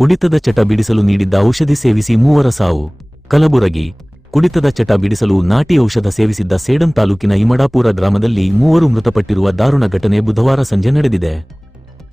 ಕುಡಿತದ ಚಟ ಬಿಡಿಸಲು ನೀಡಿದ್ದ ಔಷಧಿ ಸೇವಿಸಿ ಮೂವರ ಸಾವು. ಕಲಬುರಗಿ. ಕುಡಿತದ ಚಟ ಬಿಡಿಸಲು ನಾಟಿ ಔಷಧ ಸೇವಿಸಿದ್ದ ಸೇಡಂ ತಾಲೂಕಿನ ಇಮಡಾಪುರ ಗ್ರಾಮದಲ್ಲಿ ಮೂವರು ಮೃತಪಟ್ಟಿರುವ ದಾರುಣ ಘಟನೆ ಬುಧವಾರ ಸಂಜೆ ನಡೆದಿದೆ.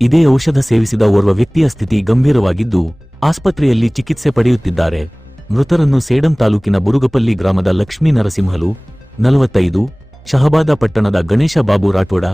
ಇದೇ ಔಷಧ ಸೇವಿಸಿದ ಓರ್ವ ವ್ಯಕ್ತಿಯ ಸ್ಥಿತಿ ಗಂಭೀರವಾಗಿದ್ದು, ಆಸ್ಪತ್ರೆಯಲ್ಲಿ ಚಿಕಿತ್ಸೆ ಪಡೆಯುತ್ತಿದ್ದಾರೆ. ಮೃತರನ್ನು ಸೇಡಂ ತಾಲೂಕಿನ ಬುರುಗಪಲ್ಲಿ ಗ್ರಾಮದ ಲಕ್ಷ್ಮೀ ನರಸಿಂಹಲು, ನಲವತ್ತೈದು, ಶಹಬಾದ ಪಟ್ಟಣದ ಗಣೇಶ ಬಾಬು ರಾಠೋಡ,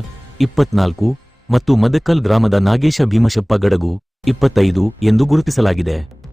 ಇಪ್ಪತ್ನಾಲ್ಕು, ಮತ್ತು ಮದಕಲ್ ಗ್ರಾಮದ ನಾಗೇಶ ಭೀಮಶಪ್ಪ ಗಡಗು ಇಪ್ಪತ್ತೈದು ಎಂದು ಗುರುತಿಸಲಾಗಿದೆ.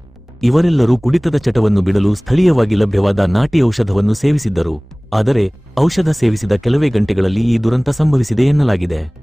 ಇವರೆಲ್ಲರೂ ಕುಡಿತದ ಚಟವನ್ನು ಬಿಡಲು ಸ್ಥಳೀಯವಾಗಿ ಲಭ್ಯವಾದ ನಾಟಿ ಔಷಧವನ್ನು ಸೇವಿಸಿದ್ದರು. ಆದರೆ, ಔಷಧ ಸೇವಿಸಿದ ಕೆಲವೇ ಗಂಟೆಗಳಲ್ಲಿ ಈ ದುರಂತ ಸಂಭವಿಸಿದೆ ಎನ್ನಲಾಗಿದೆ.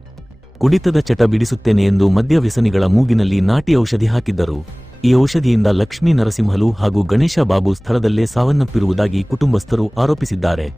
ಕುಡಿತದ ಚಟ ಬಿಡಿಸುತ್ತೇನೆ ಎಂದು ಮದ್ಯವ್ಯಸನಿಗಳ ಮೂಗಿನಲ್ಲಿ ನಾಟಿ ಔಷಧಿ ಹಾಕಿದ್ದರು. ಈ ಔಷಧಿಯಿಂದ ಲಕ್ಷ್ಮೀ ನರಸಿಂಹಲು ಹಾಗೂ ಗಣೇಶ ಬಾಬು ಸ್ಥಳದಲ್ಲೇ ಸಾವನ್ನಪ್ಪಿರುವುದಾಗಿ ಕುಟುಂಬಸ್ಥರು ಆರೋಪಿಸಿದ್ದಾರೆ.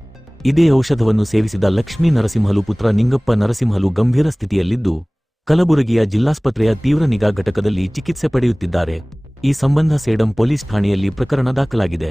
ಇದೇ ಔಷಧವನ್ನು ಸೇವಿಸಿದ ಲಕ್ಷ್ಮೀ ನರಸಿಂಹಲು ಪುತ್ರ ನಿಂಗಪ್ಪ ನರಸಿಂಹಲು ಗಂಭೀರ ಸ್ಥಿತಿಯಲ್ಲಿದ್ದು ಕಲಬುರಗಿಯ ಜಿಲ್ಲಾಸ್ಪತ್ರೆಯ ತೀವ್ರ ನಿಗಾ ಘಟಕದಲ್ಲಿ ಚಿಕಿತ್ಸೆ ಪಡೆಯುತ್ತಿದ್ದಾರೆ. ಈ ಸಂಬಂಧ ಸೇಡಂ ಪೊಲೀಸ್ ಠಾಣೆಯಲ್ಲಿ ಪ್ರಕರಣ ದಾಖಲಾಗಿದೆ.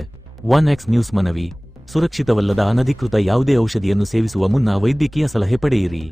ಒನ್ ಎಕ್ಸ್ ನ್ಯೂಸ್ ಮನವಿ, ಸುರಕ್ಷಿತವಲ್ಲದ ಅನಧಿಕೃತ ಯಾವುದೇ ಔಷಧಿಯನ್ನು ಸೇವಿಸುವ ಮುನ್ನ ವೈದ್ಯಕೀಯ ಸಲಹೆ ಪಡೆಯಿರಿ.